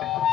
you